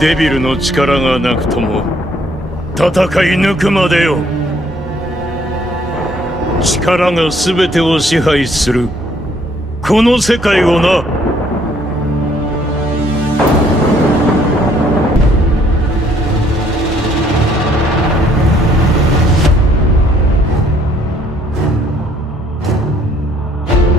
デビルの力がなくとも戦い抜くまでよ。力が全てを支配する。この世界をな。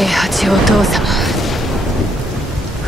平八お父様。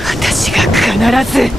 私が必ず。